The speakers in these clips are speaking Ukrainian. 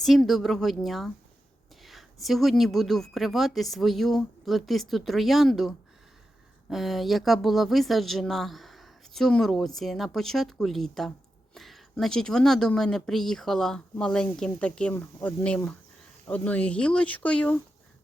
Всім доброго дня! Сьогодні буду вкривати свою плетисту троянду, е, яка була висаджена в цьому році на початку літа. Значить, вона до мене приїхала маленьким таким одним, одною гілочкою.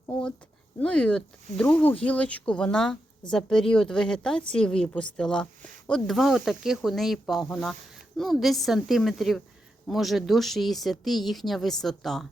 От. Ну і от другу гілочку вона за період вегетації випустила. От два отаких у неї пагона. Ну, десь сантиметрів, може, до 60 їхня висота.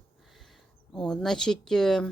От, значить, е,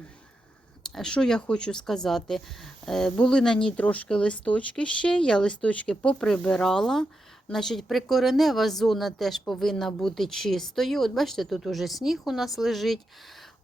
що я хочу сказати? Е, Були на ній трошки листочки ще, я листочки поприбирала. Значить, прикоренева зона теж повинна бути чистою. От бачите, тут уже сніг у нас лежить.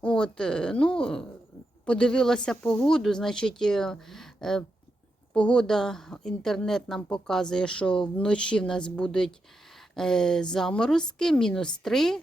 От, е, ну, подивилася погоду, значить, погода, інтернет нам показує, що вночі в нас будуть заморозки, мінус 3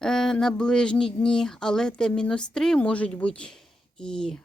е, на ближні дні, але те мінус 3 можуть бути і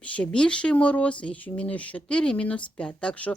ще більший мороз, і мінус 4, і мінус 5. Так що,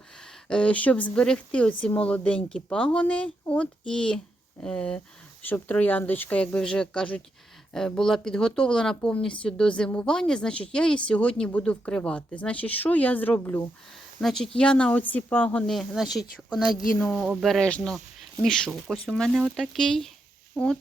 е, щоб зберегти оці молоденькі пагони, от, і е, щоб трояндочка, як би вже кажуть, е, була підготовлена повністю до зимування, значить, я її сьогодні буду вкривати. Значить, що я зроблю? Значить, я на оці пагони, значить, надіну обережно мішок. Ось у мене отакий. От.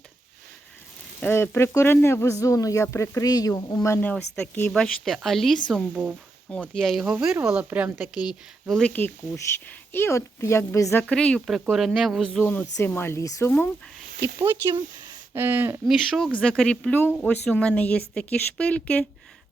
Е, Прикореневу зону я прикрию. У мене ось такий, бачите, алісом був. От, я його вирвала, прям такий великий кущ. І от якби закрию прикореневу зону цим алісумом. І потім е, мішок закріплю. Ось у мене є такі шпильки.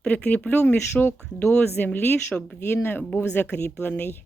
Прикріплю мішок до землі, щоб він був закріплений.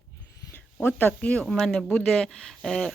От такий у мене буде е,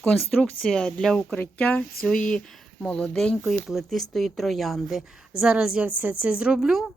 конструкція для укриття цієї молоденької плетистої троянди. Зараз я все це зроблю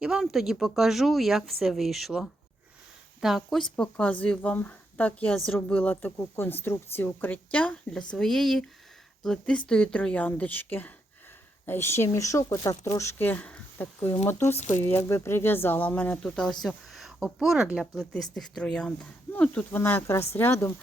і вам тоді покажу, як все вийшло. Так, ось показую вам. Так я зробила таку конструкцію укриття для своєї плетистої трояндочки. Е, Ще мішок, отак трошки такою мотузкою, якби прив'язала. У мене тут ось опора для плетистих троянд. Ну, тут вона якраз рядом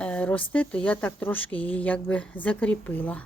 е, росте, то я так трошки її якби закріпила.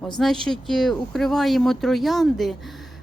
О, значить, е, укриваємо троянди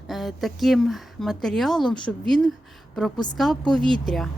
е, таким матеріалом, щоб він пропускав повітря.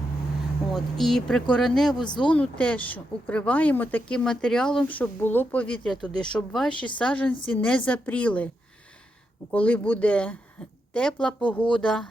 От. І прикореневу зону теж укриваємо таким матеріалом, щоб було повітря туди, щоб ваші саджанці не запріли. Коли буде тепла погода,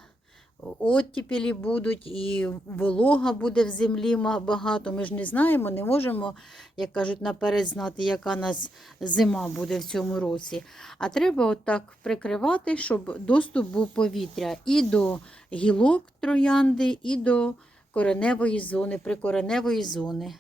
оттіпілі будуть і волога буде в землі багато. Ми ж не знаємо, не можемо, як кажуть, наперед знати, яка нас зима буде в цьому році. А треба отак прикривати, щоб доступ був повітря і до гілок троянди, і до кореневої зони, прикореневої зони.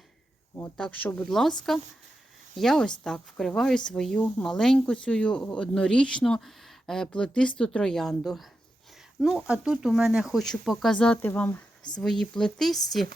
От, так що, будь ласка, я ось так вкриваю свою маленьку цю однорічну плетисту троянду. Ну, а тут у мене хочу показати вам свої плетисті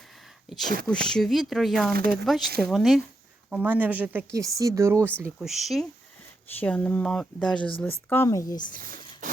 чи кущові троянди. От бачите, вони у мене вже такі всі дорослі кущі. Ще навіть з листками є.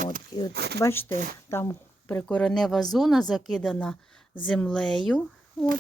От, і от бачите, там прикоренева зона закидана землею. От.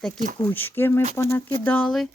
Такі кучки ми понакидали.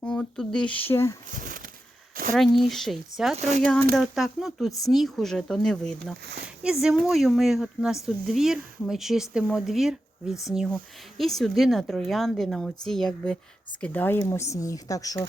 От туди ще раніше. І ця троянда отак. Ну тут сніг уже, то не видно. І зимою ми, от у нас тут двір, ми чистимо двір від снігу. І сюди на троянди, на оці якби скидаємо сніг. Так що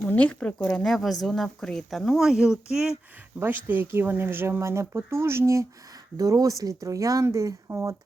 у них прикоренева зона вкрита. Ну, а гілки, бачите, які вони вже в мене потужні, дорослі троянди. От.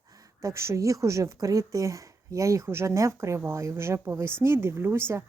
Так що їх уже вкрити, я їх вже не вкриваю. Вже по весні дивлюся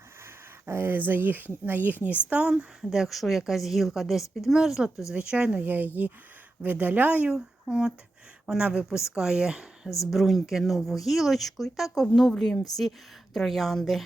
за їх, на їхній стан, де якщо якась гілка десь підмерзла, то, звичайно, я її видаляю. От. Вона випускає з бруньки нову гілочку і так обновлюємо всі троянди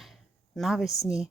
навесні.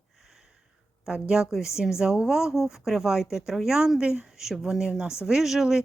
Так, дякую всім за увагу. Вкривайте троянди, щоб вони в нас вижили.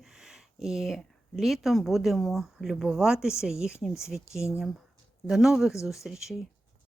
І літом будемо любуватися їхнім цвітінням. До нових зустрічей!